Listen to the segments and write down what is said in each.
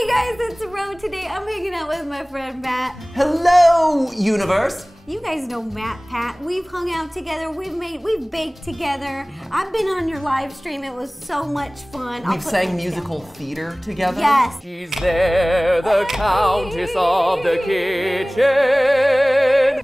Hey guys, it's Ro. Today I'm hanging out with my friend Matt. Hello, universe. You guys know MatPat. We've hung out together. We've made, we've baked together. I've been on your live stream. It was so much fun. I'll We've sang musical down theater together. Yes. She's there, the countess of the kitchen.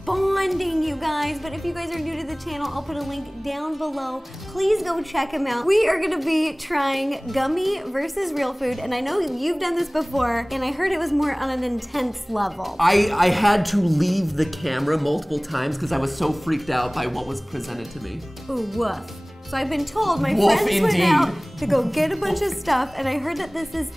Bonding, you guys. But if you guys are new to the channel, I'll put a link down below. Please go check him out. We are gonna be trying gummy versus real food, and I know you've done this before, and I heard it was more on an intense level. I, I had to leave the camera multiple times because I was so freaked out by what was presented to me. Ooh, woof. So I've been told my Woof friends went out to go get a bunch of stuff, and I heard that this is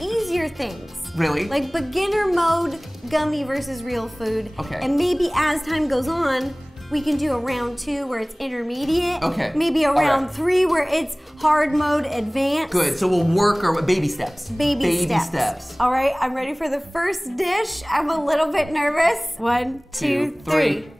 easier things. Really? Like beginner mode gummy versus real food. Okay. And maybe as time goes on, we can do a round two where it's intermediate. Okay. Maybe a All right. round three where it's hard mode advanced. Good, so we'll work our baby steps. Baby, steps. steps. All right, I'm ready for the first dish. I'm a little bit nervous. One, two, three.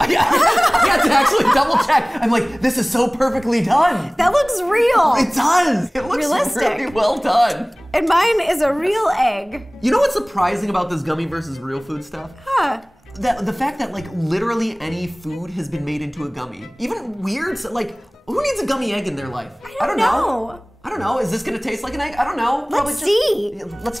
yeah, I had to actually double check. I'm like, this is so perfectly done. That looks real. It does. It looks Realistic. really well done. and mine is a real egg. You know what's surprising about this gummy versus real food stuff? Huh. That the fact that like literally any food has been made into a gummy. Even weird, so, like who needs a gummy egg in their life? I don't know. I don't know. Is this gonna taste like an egg? I don't know. Let's just- see. Let's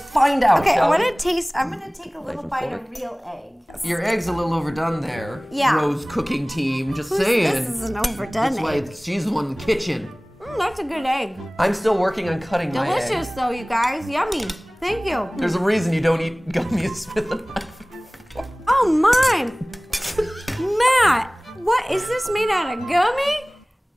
find out. Okay, I want we? to taste. I'm gonna take a little and bite forth. of real egg. Your egg's a little overdone there. Yeah. Ro's cooking team. Just Who's- saying. This is an overdone That's why she's the one in the kitchen. Mm, that's a good egg. I'm still working on cutting my egg. Delicious though, you guys. Yummy. Thank you. There's a reason you don't eat gummies with a knife. Oh my, Matt. What is this made out of gummy?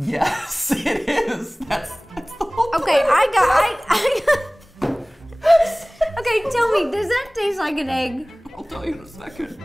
Yes, it is. That's that's the whole Okay. I got. I. I okay, tell me, does that taste like an egg? I'll tell you in a second.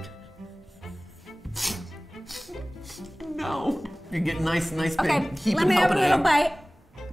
No. You're getting nice, nice big. Okay, heaping let me have a little egg. bite.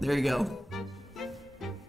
There you go.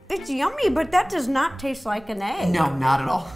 It's yummy, but that does not taste like an egg. No, not at all.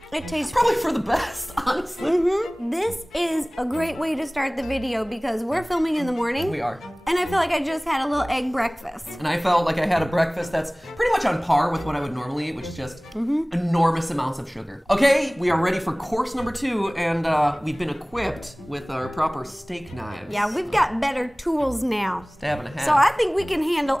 It tastes Probably for the best, honestly. Mm-hmm. This is a great way to start the video because we're filming in the morning. We are. And I feel like I just had a little egg breakfast. And I felt like I had a breakfast that's pretty much on par with what I would normally eat, which is just Mm-hmm. enormous amounts of sugar. Okay, we are ready for course number two, and uh, we've been equipped with our proper steak knives. Yeah, we've got better tools now. Stab and a half. So I think we can handle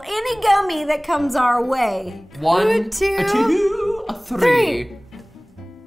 any gummy that comes our way. One, two, a two, a three. three.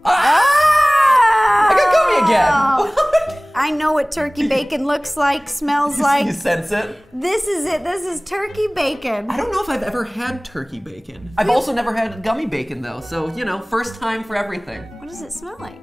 Ah! I got gummy again. I know what turkey bacon looks like, smells like. you sense it? This is it. This is turkey bacon. I don't know if I've ever had turkey bacon. I've also never had gummy bacon though, so you know, first time for everything. What does it smell like?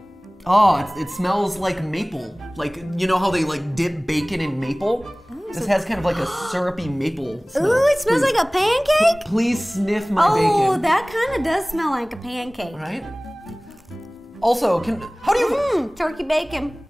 Oh, it's, it smells like maple. Like you know how they like dip bacon in maple? This has kind of like a syrupy maple smell. Ooh, it smells Please- like a pancake? Please sniff my Oh, bacon. that kind of does smell like a pancake. Right? Also, can how do you Mmm, turkey bacon.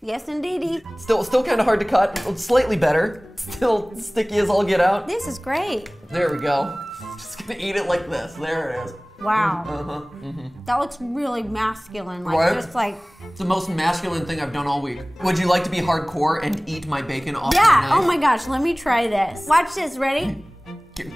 Yes, indeedy. still still kind of hard to cut? Slightly better. Still sticky as all get out. This is great. There we go. Just gonna eat it like this. There it is. Wow. Uh-huh. Mhm. That looks really masculine. Like Right? just like It's the most masculine thing I've done all week. Would you like to be hardcore and eat my bacon off Yeah. Oh my gosh, let me try this. Watch this, ready?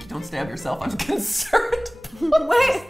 Don't stab yourself. I'm concerned. Wait.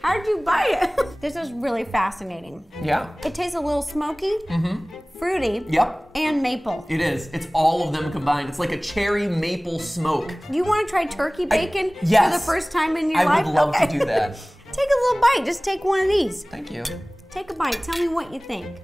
How'd you buy it? this is really fascinating. yeah. It tastes a little smoky, mm-hmm. fruity, Yep. and maple. It is. It's all of them combined. It's like a cherry maple smoke. Do you want to try turkey bacon for the first time in your I life? I would love Okay. to do that. Take a little bite. Just take one of these. Thank you. Take a bite. Tell me what you think.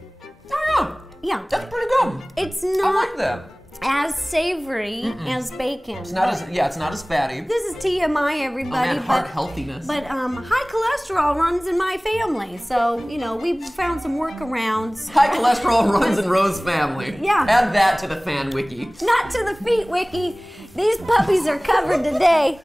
Oh yeah. Yeah. That's pretty good. It's not. I like that. As savory as bacon. It's not as yeah, it's not as fatty. This is TMI, Oh everybody. man, heart but, healthiness. but um, high cholesterol runs in my family, so you know we've found some workarounds. High cholesterol runs in Ro's family. Yeah. Add that to the fan wiki. Not to the feet, Wiki. These puppies are covered today.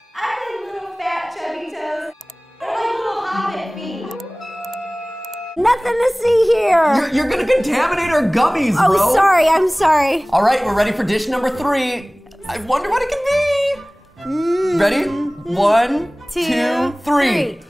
Nothing to see here. You're, you're gonna contaminate our gummies, bro! oh, sorry. I'm sorry. All right, we're ready for dish number three. I wonder what it could be. Ready? One, Mm. Two, two, three. three.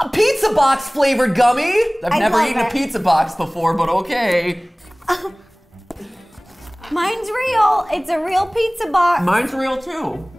A pizza box flavored gummy. I've I never eaten it. a pizza box before, but okay. Mine's real. It's a real pizza box. Mine's real too.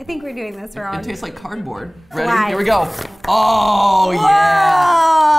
I think we're doing this wrong. It tastes like cardboard. Ready? Here we go. Oh yeah.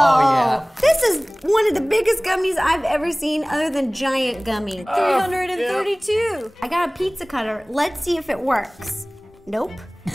Oh yeah. This is one of the biggest gummies I've ever seen other than giant gummy. Uh, oh, 332. I got a pizza cutter. Let's see if it works. Nope.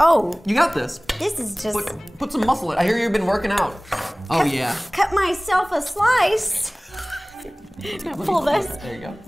oh, You got this. this is just Put, put some muscle in. I hear you've been working out. Oh yeah. cut myself a slice. pull this. There you go.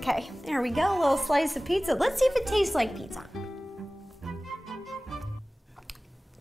There you go. Okay, there we go. A little slice of pizza. Let's see if it tastes like pizza.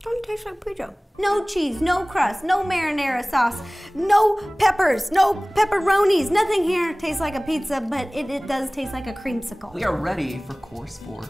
Don't taste like pizza. No cheese, no crust, no marinara sauce, no peppers, no pepperonis. Nothing here tastes like a pizza, but it, it does taste like a creamsicle. We are ready for course four.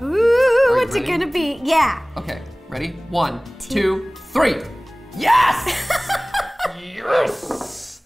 Ooh, what's it gonna be? Yeah. Okay, ready? One, two, three. Yes! yes!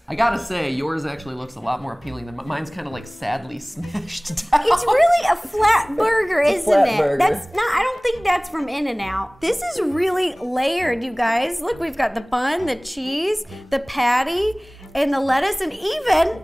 I gotta say, yours actually looks a lot more appealing than mine. Mine's kind of like sadly smashed down. It's really a flat burger, isn't flat it? burger. That's not. I don't think that's from In-N-Out. This is really layered, you guys. Look, we've got the bun, the cheese, the patty, and the lettuce, and even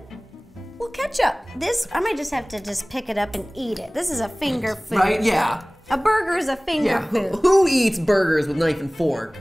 well ketchup. This I might just have to just pick it up and eat it. This is a finger food. Right? Yeah. A burger is a finger Yeah. Who, food. who eats burgers with knife and fork?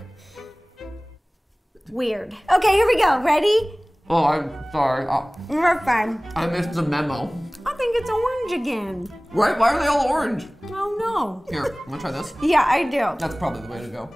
Weird. Okay, here we go. Ready? Oh, I'm sorry. Oh, We're fine. I missed the memo. I think it's orange again. Right? Why are they all orange? Oh no. Here, wanna try this? Yeah, I do. That's probably the way to go.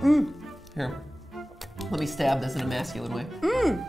Mm. Here. Let me stab this in a masculine way. Mmm.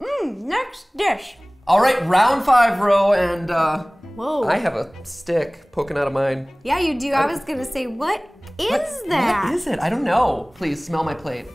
Mmm, Next dish. All right, round five, Ro, and uh, Whoa. I have a stick poking out of mine. Yeah, you do. I was gonna say, what is What- that? What is it? I don't know. Please smell my plate.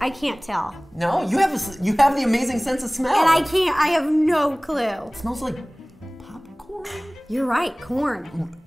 I can't tell. No, you have a you have the amazing sense of smell. And I can't, I have no clue. It smells like popcorn. You're right, corn.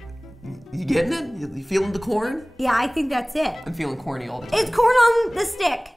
You getting it? You feeling the corn? Yeah, I think that's it. I'm feeling corny all the time. It's corn on the stick.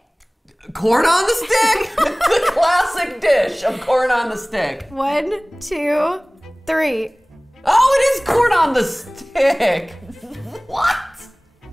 corn on the stick. the classic dish of corn on the stick. One, two, three. Oh, it is corn on the stick. what?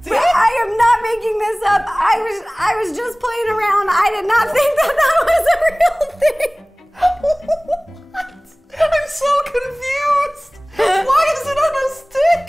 See, I am not making this up. I was I was just playing around. I did not think that that was a real thing. what? I'm so confused. Why is it on a stick?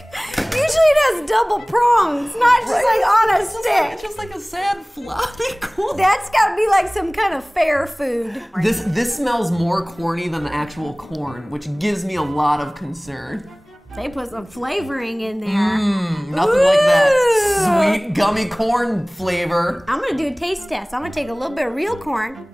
Usually it has double prongs, not just like on a It's stick. just like a sad floppy corn. That's gotta be like some kind of fair food. This this smells more corny than the actual corn, which gives me a lot of concern. They put some flavoring in there. Mm, nothing like that sweet gummy corn flavor. I'm gonna do a taste test. I'm gonna take a little bit of real corn.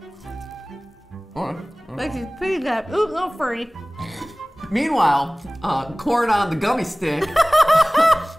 Uh, Which is pretty good. Ooh, a little furry. Meanwhile, uh, corn on the gummy stick.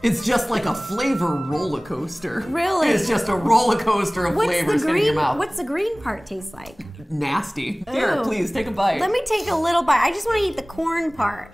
it's just like a flavor roller coaster. Really? It's just a roller coaster of What's flavors the hitting your green? mouth. What's the green part taste like? Nasty. Here, please take a bite. Let me take a little bite. I just want to eat the corn part.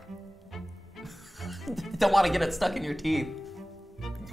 Don't want to get it stuck in your teeth.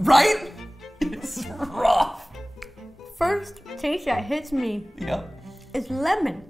Right? It's rough. First taste that hits me Yep. is lemon,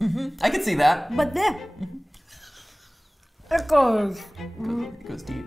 Mm-hmm. I can see that. but then it goes. It goes deep.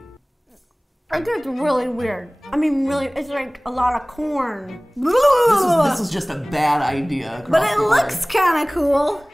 It gets really weird. I mean, really, it's like a lot of corn. This was, this was just a bad idea. but it looks kind of cool.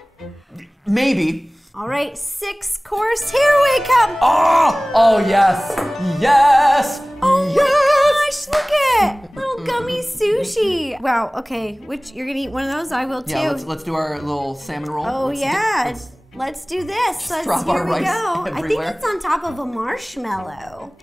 Maybe. All right, six course. Here we come. Oh! Oh, yes. Yes! Oh yes! my gosh, look at little gummy sushi. Wow, okay, which you're gonna eat one of those? I will too. Yeah, let's, let's do our little salmon roll. oh Let's do- yeah, let's- let's do this. Let's drop here our we rice go. I think it's on top of a marshmallow.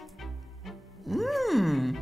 Mmm.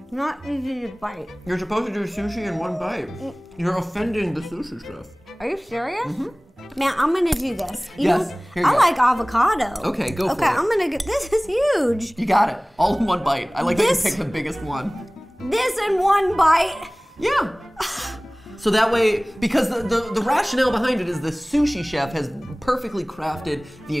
Not easy to bite. You're supposed to do sushi in one bite. Mm. You're offending the sushi chef. Are you serious? Mm-hmm. Man, I'm gonna do this. You. Yes, know, I go. like avocado. Okay, go for Okay. I'm gonna get. This is huge. You got it. All in one bite. I like This- that you picked the biggest one. This in one bite. Yeah. So that way, because the, the, the rationale behind it is the sushi chef has perfectly crafted the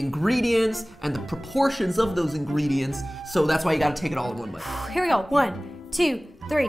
ingredients and the proportions of those ingredients. So that's why you gotta take it all in one bite. Here we go. One, two, three.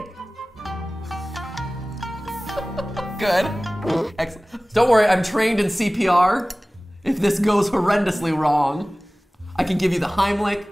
Good. Excellent. Don't worry, I'm trained in CPR. If this goes horrendously wrong, I can give you the Heimlich.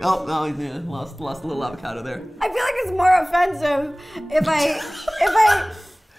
Oh, oh, yeah, lost, lost a little avocado there. I feel like it's more offensive if I if I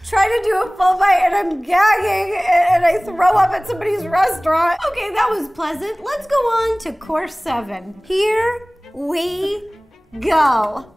try to do a full bite and I'm gagging and, and I throw up at somebody's restaurant. Okay, that was pleasant. Let's go on to course seven. Here we go.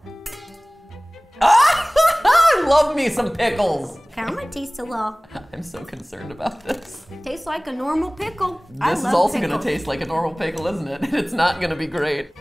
I love me some pickles. Okay, I'm gonna taste a little. I'm so concerned about this. Tastes like a normal pickle. This is also pickles. gonna taste like a normal pickle, isn't it? It's not gonna be great.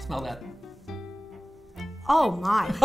Smell that. Oh my.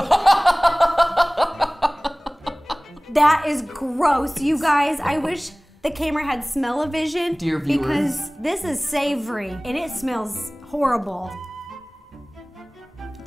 that is gross. You guys, I wish the camera had smell-o-vision. Dear viewers. Because this is savory and it smells horrible.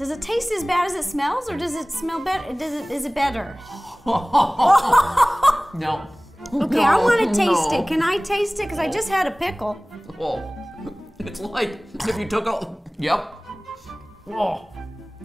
Does it taste as bad as it smells or does it smell better? Does it, is it better? No. Okay, I want to taste no. it. Can I taste it? Because I just had a pickle. Oh, it's like if you took all. Yep. Oh.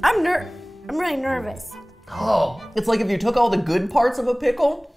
I'm ner- I'm really nervous. Oh. It's like if you took all the good parts of a pickle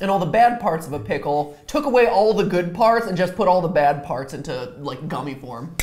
and all the bad parts of a pickle, took away all the good parts and just put all the bad parts into like gummy form.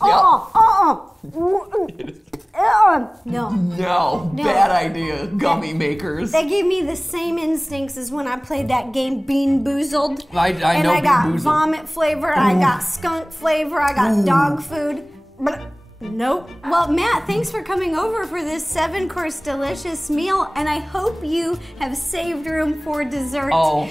Oh, uh-uh. Uh-uh. No. No, bad idea, gummy makers. They gave me the same instincts as when I played that game BeanBoozled. I- I and know I got Boozled. vomit flavor, I got skunk flavor, I got dog food. But nope. Well, Matt, thanks for coming over for this seven course delicious meal, and I hope you have saved room for dessert. Oh.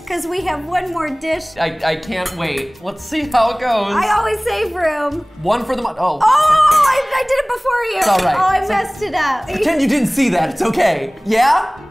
Because we have one more dish. I, I can't wait. Let's see how it goes. I always save room. One for the mo- oh. Oh, I, I did it before you. It's all right. Oh, I messed it up. Pretend you didn't see that. It's okay. Yeah?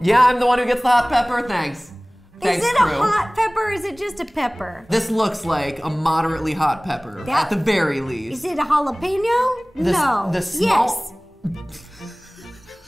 Yeah, I'm the one who gets the hot pepper. Thanks. Thanks, is it crew. a hot pepper or is it just a pepper? This looks like a moderately hot pepper, That- at the very least. Is it a jalapeno? The no. the small- Yes.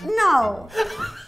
no.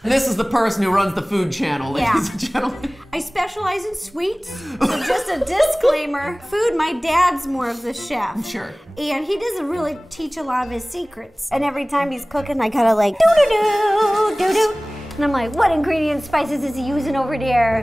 This is the person who runs the food channel, Yeah. ladies and gentlemen. I specialize in sweets. So just a disclaimer. Food, my dad's more of the chef. Sure. And he doesn't really teach a lot of his secrets. And every time he's cooking, I gotta like doo doo doo doo doo. And I'm like, what ingredients, spices is he using over there?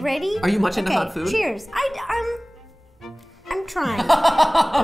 Ready? Are you much into hot food? Cheers. I, I'm, I'm trying.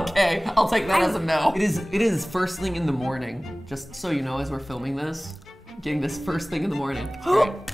okay, I'll take that as a no. It is, it is first thing in the morning. Just so you know, as we're filming this, getting this first thing in the morning. oh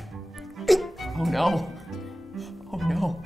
no. Oh no.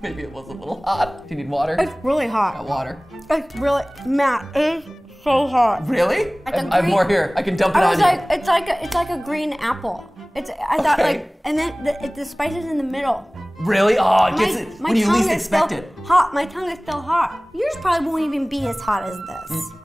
Maybe it was a little hot. Do you need water? It's really hot. Got water. It's really, Matt, it's so hot. Really? Like a I, I have more here. I can dump it I on was you. it's like a, it's like a green apple. It's I thought Okay. like, and then the, it, the spices in the middle. Really? Oh, it My, gets it my when you least expect it. Hot. My tongue is still hot. Yours probably won't even be as hot as this. Mm.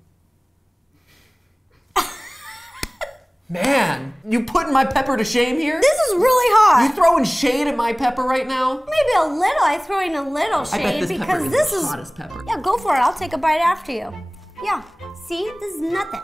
Man, you putting my pepper to shame here? This is really hot. You throwing shade at my pepper right now? Maybe a little. I throw in a little I bet shade this because pepper is this the is. hottest pepper. Yeah, go for it. I'll take a bite after you. Yeah. See, this is nothing.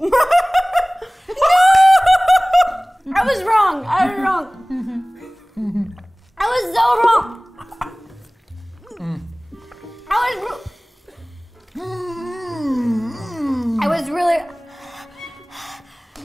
I was wrong. I was wrong. I was so wrong. I was. I was really.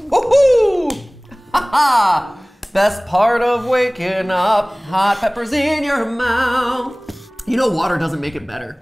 Woohoo! Ha ha! Best part of waking up, hot peppers in your mouth. You know, water doesn't make it better.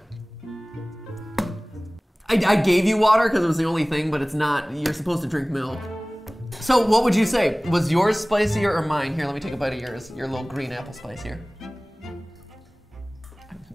I, I gave you water because it was the only thing, but it's not. You're supposed to drink milk. So, what would you say? Was yours spicier or mine? Here, let me take a bite of yours. Your little green apple spice here.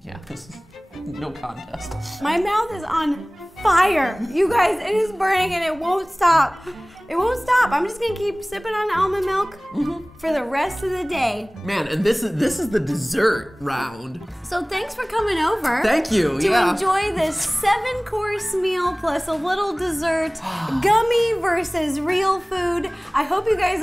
Yeah, this is no contest. My mouth is on fire. You guys, it is burning and it won't stop. It won't stop. I'm just gonna keep sipping on almond milk mm-hmm. for the rest of the day. Man, and this is this is the dessert round. So thanks for coming over. Thank you. To yeah. enjoy this seven course meal plus a little dessert, gummy versus real food. I hope you guys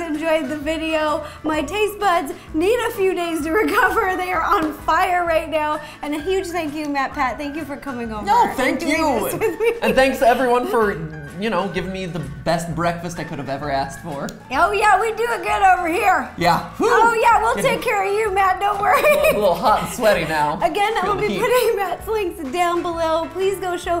enjoyed the video. My taste buds need a few days to recover. They are on fire right now. And a huge thank you, MatPat. Thank you for coming over. No, thank you. This with me. And thanks to everyone for, you know, giving me the best breakfast I could have ever asked for. Oh yeah, we do it good over here. Yeah. Whew. Oh yeah, we'll take care of you, Matt. Don't worry. A little hot and sweaty now. Again, I Feel will the be heat. putting Matt's links down below. Please go show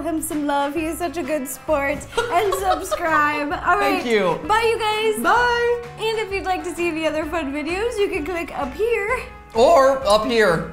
him some love. He is such a good sport. And subscribe. All right. Thank you. Bye, you guys. Bye. And if you'd like to see any other fun videos, you can click up here. Or up here.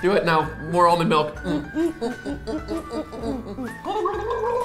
Do it now. More almond milk. Mm.